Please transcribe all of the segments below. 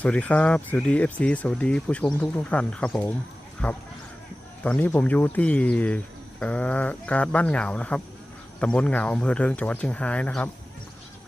สวัสดีครับ สวัสดี FC สวัสดีผู้ชมทุกทุกท่านครับผมครับ ตอนนี้ผมอยู่ที่การ์ดบ้านเหงานะครับตำบลเหงาอำเภอเทิงจังหวัดเชียงรายนะครับ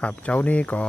ครับเจ้านี่ก็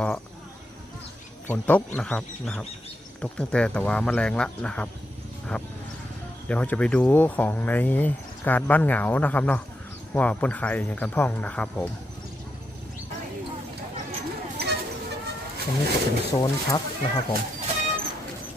ฝนตกนะครับนะครับ ตกตั้งแต่แต่ว่ามาแรงละนะครับนะครับ เดี๋ยวเราจะไปดูของในการ์ดบ้านเหงานะครับเนาะว่าเปิ้นขายอย่างกันพ่องนะครับผมอันนี้ก็เป็นโซนพักนะครับผม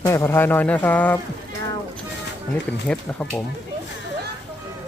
แม่ขอทายหน่อยนะครับ เจ้าอันนี้เป็นเฮ็ดนะครับผม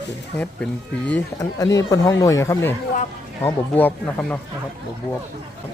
เป็นเฮ็ดเป็นปี อันอันนี้เป็นห้องหน่วยเหรอครับนี่บวบห้องบบวบนะครับเนาะนะครับบบวบครับ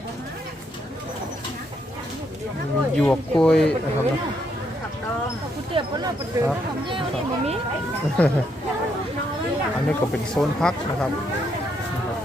มีหยวกกล้วยนะครับเนาะ ผักดองกูเจ็บปะเนาะปะเดือครับของแก้วนี่บ่มีอันนี้ก็เป็นโซนพักนะครับนะครับ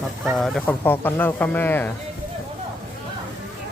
พักกาเดี๋ยวขอพอกันเนอะครับแม่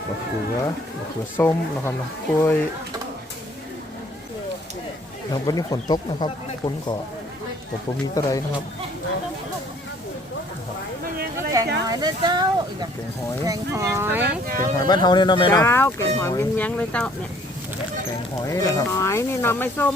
มะเขือมะเขือส้มนะครับเนาะกล้วยนะครับวันนี้ฝนตกนะครับฝนก็ผมก็มีตัวใดนะครับแกงหอยเลยเจ้าแกงหอยแกงหอยแกงหอยบ้านเฮาเนี่ยเนาะแม่เนาะเจ้าแกงหอยเมียงๆเลยเจ้าเนี่ยแกงหอยแกนะงครับหอยนี่น้องไม่ส้ม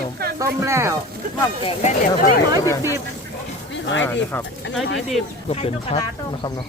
ส้มต้มแล้วทอดแกงได้เรียบร้อยหอยดิบอ่านะครับๆหอยดิบก็เป็นพักนะครับเนาะ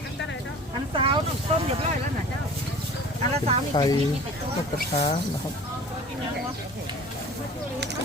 อันสาวต้มเรียบร้อยแล้วนะเจ้าอันละสาวนี่ไข่นกกระทานะครับ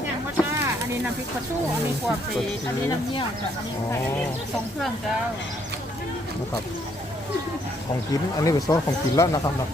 ยังว่าจ้าอันนี้น้ำพริกปลาทูอันนี้กวาเปอันนี้น้ำเงี้ยวจ้ะอันนี้อ๋อทรงเครื่องเจ้านะครับ ของกินอันนี้เป็นโซนของกินแล้วนะครับเนาะ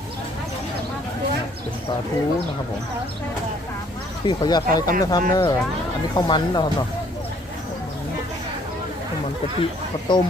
เป็นปลาทูนะครับผมพี่ขออนุญาตไทยกันนะครับเนอะอันนี้ข้าวมันนะครับเนาะข้าวมันกะทิข้าวต้ม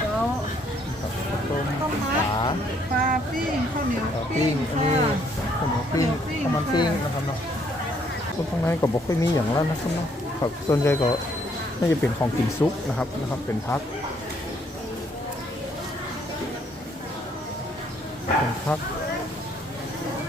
เจ้า ครับข้าวต้มปลาปลาปิ้งข้าวเหนียวปลาปิ้งอันนี้ข้าวเหนียวปิ้งข้าวมันปิ้งนะครับเนาะคนข้างในก็บอกค่อยมีอย่างแล้วนะครับเนาะครับส่วนใหญ่ก็น่าจะเป็นของกินซุปนะครับนะครับ เป็นพักเป็นพัก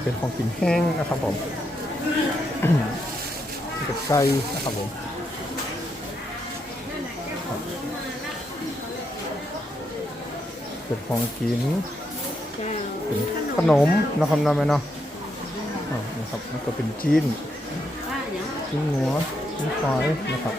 เป็นของกินแห้งนะครับผมเป็นไก่นะครับผมครับ เป็นของกินเป็นขนมนะครับนะแม่เนาะอ่านะครับแล้วก็เป็นจีนจีนหัวจีนควายนะครับ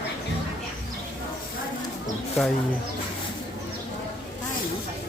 เป็นไก่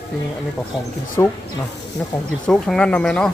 จริงอันนี้ก็ของกินซุกเนาะนี่ของกินซุกทั้งนั้นนะแม่เนาะ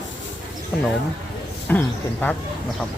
ขนมเป็นพักนะครับ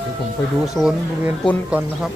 เดี๋ยวผมไปดูโซนบริเวณปุ้นก่อนนะครับ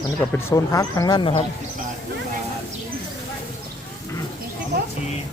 อันนี้ก็เป็นโซนพักทั้งนั้นนะครับ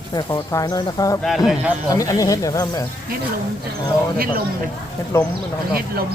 แม่ขอทายหน่อยนะครับได้เลยครับผมอันนี้อันนี้เฮ็ดเนี่ยครับแม่เฮ็ดลมเจ้าอ๋อเฮ็ดลมเฮ็ดลมนะครับเฮ็ดลม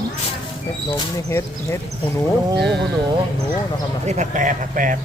เฮ็ดลมนี่เฮ็ดเฮ็ดหูหนูหูหนูหนูนะครับนะนี่ผัดแปดผัดแปด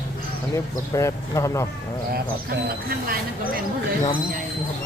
อันนี้แบบแบบนะครับเนาะอ่าครับผัดแปดข้างลายนั่นก็แม่นหมดเลยย้ำนะครับ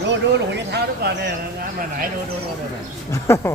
ดูดูหนูจะเท้าดูก่อนเนี่ยนะมาไหนดูดูดูดูดู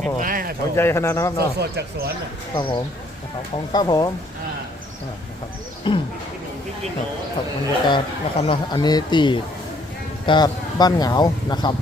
เห็นไหมครับหัวใจขนาดนะครับสดเนาะสดจากสวนน่ะครับผมนะครับของครับผมอ่าอ่านะ ครับครับครับรรยากาศนะครับเนาะอันนี้ตีกาดบ้านเหงานะครับ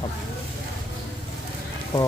ครับก็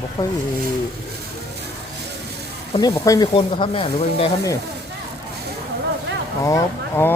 บอกค่อยคนนี้บอกค่อยมีคนก็ครับแม่หรือว่ายังไงครับนี่อ๋ออ๋อ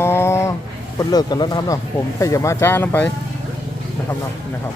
คนเลิกกันแล้วนะครับเนาะผมแค่จะมาจ้าน้ำไปนะครับเนาะนะครับ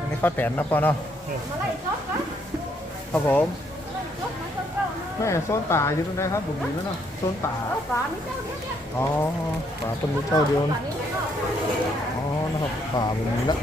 อันนี้ข้าวแตนนะพ่อเนาะครับผม แม่โซนป่าอยู่ตรงไหนครับผมอยู่นั่นเนาะโซนป่าอ๋อป่าเป็นลูกเจ้าเดียวนะอ๋อนะครับป่าแบบนี้ละ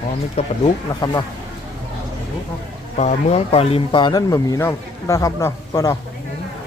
อ๋อมีกระปะดุกนะครับเนาะป่าเมืองป่าริมป่านั่นมันมีเนาะนะครับเนาะก็เนาะ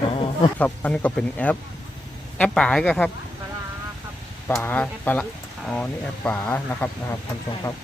อ๋อครับอันนี้ก็เป็นแอป แอปป่าก็ครับป่าปลาละอ๋อนี่แอปป่านะครับนะครับพันสองครับ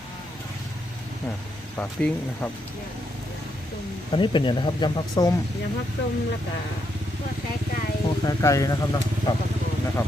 อ่าป่าปิ้งนะครับ อันนี้เป็นอย่างนะครับยำผักส้มยำผักส้มแล้วก็พวกไก่ไก่พวกขาไก่นะครับเนาะครับนะครับ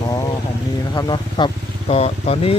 อ๋อของมีนะครับเนาะครับต่อตอนนี้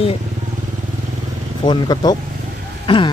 ฝนกระตก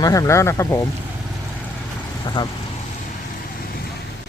มาแหมแล้วนะครับผมนะครับ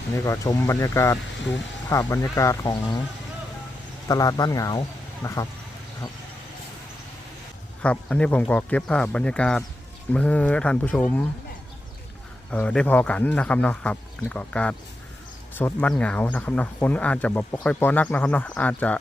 อันนี้ก็ชมบรรยากาศดูภาพบรรยากาศของตลาดบ้านเหงานะครับครับ ครับ อันนี้ผมก็เก็บภาพบรรยากาศมาให้ท่านผู้ชม เออได้พอกันนะครับเนาะครับนนี้ก็การสดบ้านเหงานะครับเนาะคนอาจจะบอกค่อยปอนักนะครับเนาะอาจจะ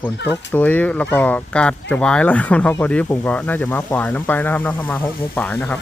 ฝนตกตัวแล้วก็กาดจะวายแล้วนะครับเนาะพอดีผมก็น่าจะมาขวายน้ำไปนะครับเนาะมาหกโมงป่ายนะครับ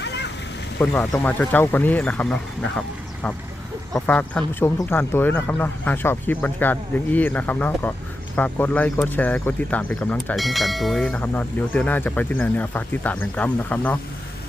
คนว่าต้องมาเจ้าๆกว่านี้นะครับเนาะนะครับครับก็ฝากท่านผู้ชมทุกท่านตัวนะครับเนาะหากชอบคลิปบรรยากาศอย่างนี้นะครับเนาะก็ฝากกดไลค์กดแชร์กดติดตามเป็นกำลังใจให้กันตัวนะครับเนาะเดี๋ยวเตือนหน้าจะไปที่ไหนเนี่ยฝากติดตามเป็นกำนะครับเนาะ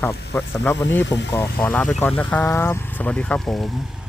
ครับสำหรับวันนี้ผมก็ขอลาไปก่อนนะครับ สวัสดีครับผม